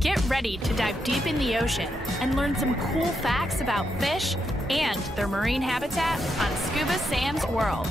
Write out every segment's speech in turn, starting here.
Get ready to dive deep in the ocean and learn some cool facts about fish and their marine habitat on Scuba Sam's World.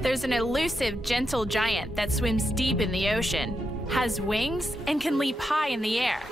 There's an elusive, gentle giant that swims deep in the ocean, has wings, and can leap high in the air.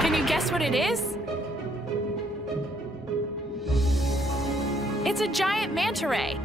Can you guess what it is? It's a giant manta ray,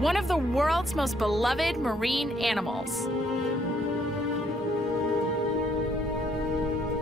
one of the world's most beloved marine animals.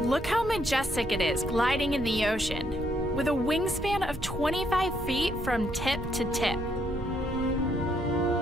Look how majestic it is gliding in the ocean, with a wingspan of 25 feet from tip to tip.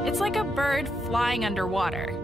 It's like a bird flying underwater.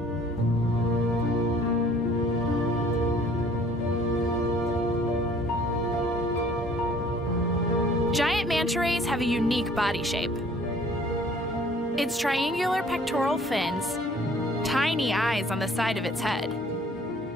Giant manta rays have a unique body shape. Its triangular pectoral fins, tiny eyes on the side of its head,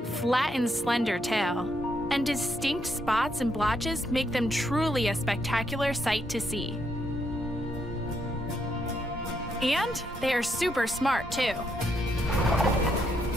flat and slender tail, and distinct spots and blotches make them truly a spectacular sight to see. And they are super smart too.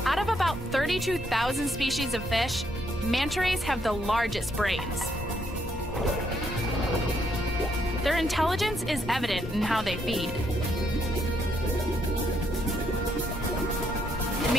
Out of about 32,000 species of fish, manta rays have the largest brains. Their intelligence is evident in how they feed.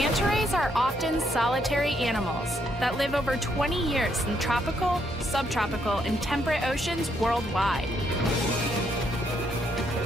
Manta rays are often solitary animals that live over 20 years in tropical, subtropical, and temperate oceans worldwide.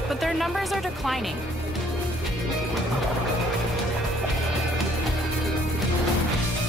But their numbers are declining.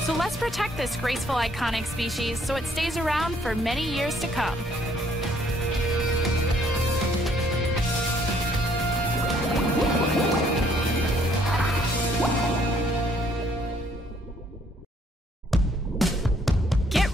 So let's protect this graceful, iconic species so it stays around for many years to come.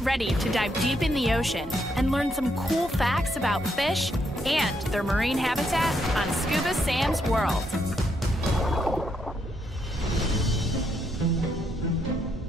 Ready to dive deep in the ocean and learn some cool facts about fish and their marine habitat on Scuba Sam's World.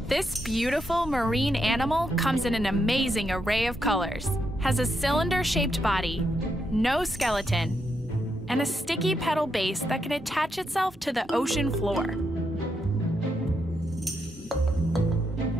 This beautiful marine animal comes in an amazing array of colors, has a cylinder-shaped body, no skeleton, and a sticky petal base that can attach itself to the ocean floor.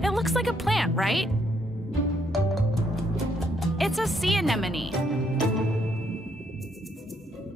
It looks like a plant, right? It's a sea anemone.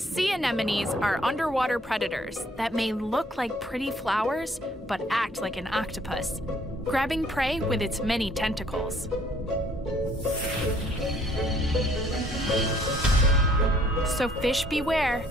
Sea anemones are underwater predators that may look like pretty flowers, but act like an octopus, grabbing prey with its many tentacles. So fish beware,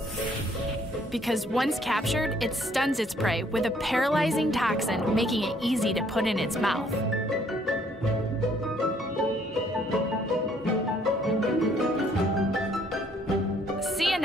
because once captured, it stuns its prey with a paralyzing toxin, making it easy to put in its mouth.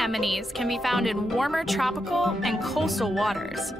Anemones can be found in warmer tropical and coastal waters,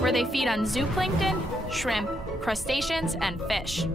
where they feed on zooplankton, shrimp, crustaceans, and fish.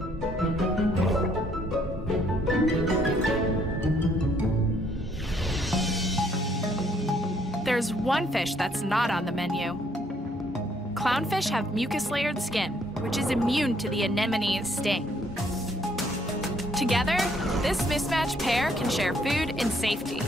There's one fish that's not on the menu. Clownfish have mucus-layered skin, which is immune to the anemone's sting. Together, this mismatched pair can share food and safety.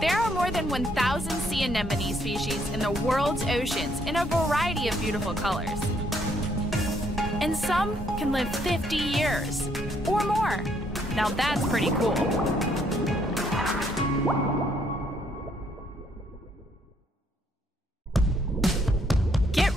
There are more than 1,000 sea anemone species in the world's oceans in a variety of beautiful colors. And some can live 50 years or more. Now that's pretty cool.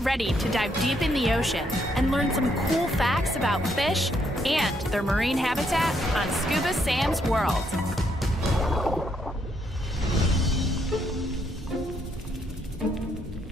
Ready to dive deep in the ocean and learn some cool facts about fish and their marine habitat on Scuba Sam's World.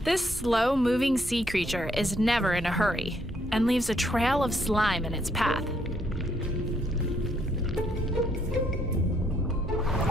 This slow-moving sea creature is never in a hurry and leaves a trail of slime in its path.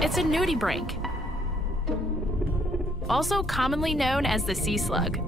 It's a nudibranch, also commonly known as the sea slug.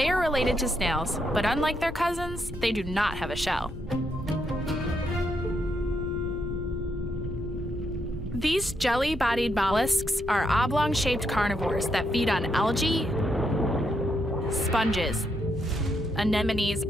They are related to snails, but unlike their cousins, they do not have a shell. These jelly-bodied mollusks are oblong-shaped carnivores that feed on algae, sponges, anemones,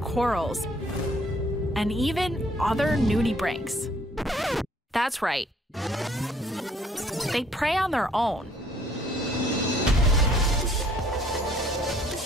corals, and even other nudibranchs. That's right, They prey on their own.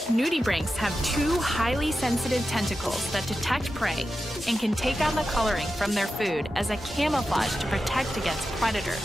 Nudibranchs have two highly sensitive tentacles that detect prey and can take on the coloring from their food as a camouflage to protect against predators.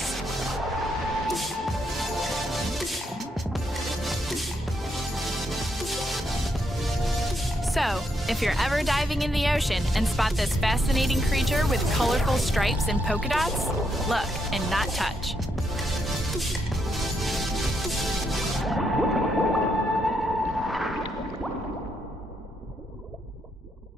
So, if you're ever diving in the ocean and spot this fascinating creature with colorful stripes and polka dots, look and not touch.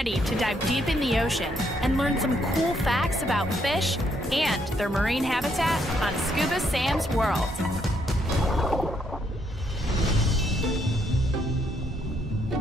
Ready to dive deep in the ocean and learn some cool facts about fish and their marine habitat on Scuba Sam's World.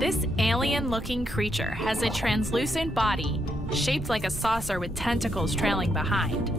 This alien-looking creature has a translucent body shaped like a saucer with tentacles trailing behind.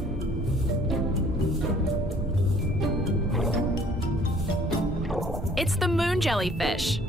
It's the moon jellyfish.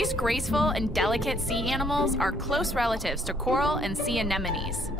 These graceful and delicate sea animals are close relatives to coral and sea anemones.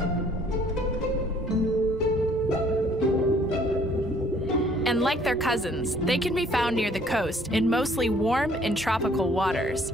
And like their cousins, they can be found near the coast in mostly warm and tropical waters.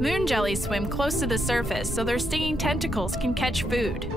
Moon jellies swim close to the surface so their stinging tentacles can catch food.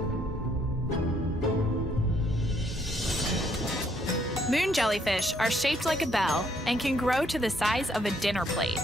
Moon jellyfish are shaped like a bell and can grow to the size of a dinner plate.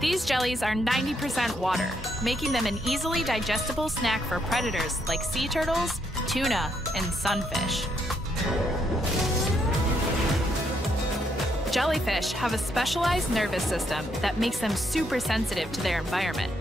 These jellies are 90% water, making them an easily digestible snack for predators like sea turtles, tuna, and sunfish. Jellyfish have a specialized nervous system that makes them super sensitive to their environment.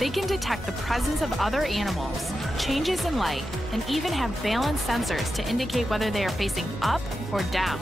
They can detect the presence of other animals, changes in light, and even have balance sensors to indicate whether they are facing up or down.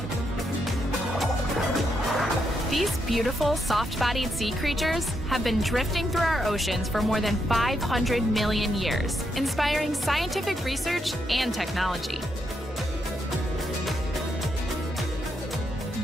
These beautiful, soft-bodied sea creatures have been drifting through our oceans for more than 500 million years, inspiring scientific research and technology.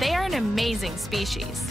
They are an amazing species.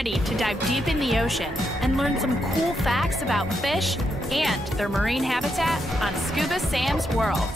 Ready to dive deep in the ocean and learn some cool facts about fish and their marine habitat on Scuba Sam's World.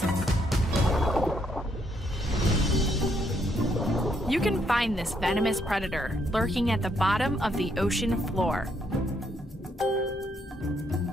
You can find this venomous predator lurking at the bottom of the ocean floor.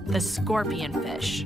The scorpion fish.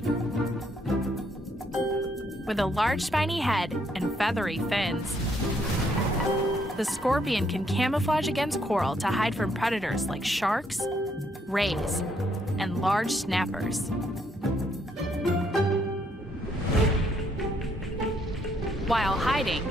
With a large spiny head and feathery fins, the scorpion can camouflage against coral to hide from predators like sharks, rays, and large snappers. While hiding,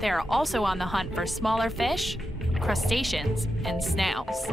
they are also on the hunt for smaller fish, crustaceans, and snails.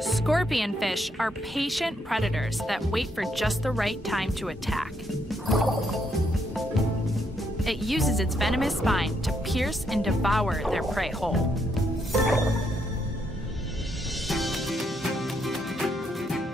Scorpionfish are patient predators that wait for just the right time to attack. It uses its venomous spine to pierce and devour their prey whole.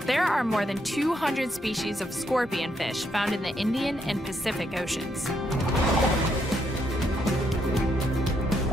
There are more than 200 species of scorpion fish found in the Indian and Pacific Oceans.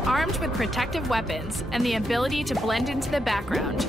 Armed with protective weapons and the ability to blend into the background,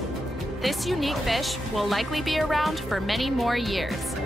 this unique fish will likely be around for many more years.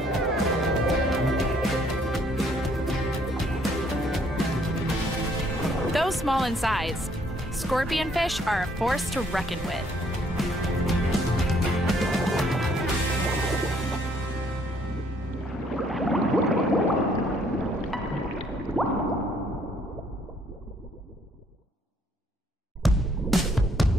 Though small in size, scorpionfish are a force to reckon with.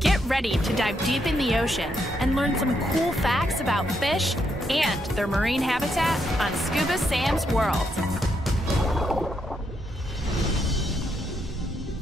Get ready to dive deep in the ocean and learn some cool facts about fish and their marine habitat on Scuba Sam's World.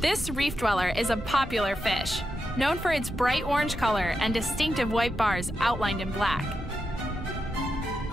This reef dweller is a popular fish, known for its bright orange color and distinctive white bars outlined in black.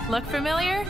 Look familiar?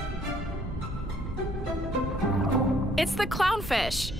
It's the clownfish.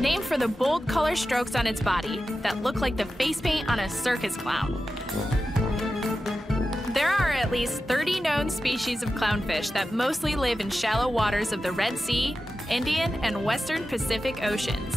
Named for the bold color strokes on its body that look like the face paint on a circus clown. There are at least 30 known species of clownfish that mostly live in shallow waters of the Red Sea, Indian, and Western Pacific Oceans.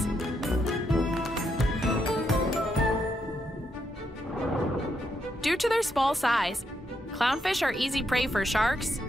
Due to their small size, clownfish are easy prey for sharks,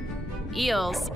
eels,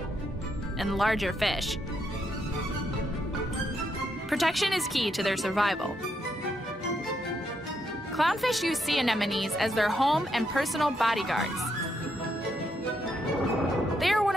and larger fish. Protection is key to their survival. Clownfish use sea anemones as their home and personal bodyguards.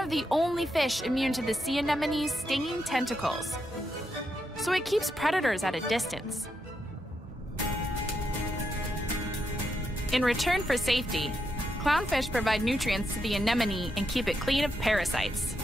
Of the only fish immune to the sea anemone's stinging tentacles, so it keeps predators at a distance. In return for safety, clownfish provide nutrients to the anemone and keep it clean of parasites.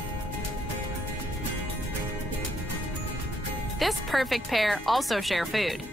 This perfect pair also share food.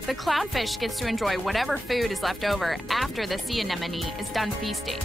The clownfish gets to enjoy whatever food is left over after the sea anemone is done feasting.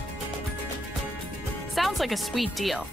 Sounds like a sweet deal.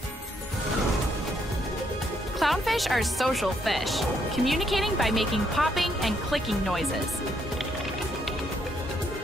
Clownfish are social fish, communicating by making popping and clicking noises.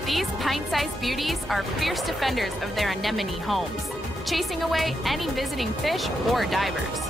These pint-sized beauties are fierce defenders of their anemone homes, chasing away any visiting fish or divers.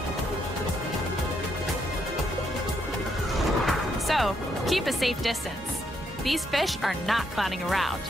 So, keep a safe distance. These fish are not clowning around.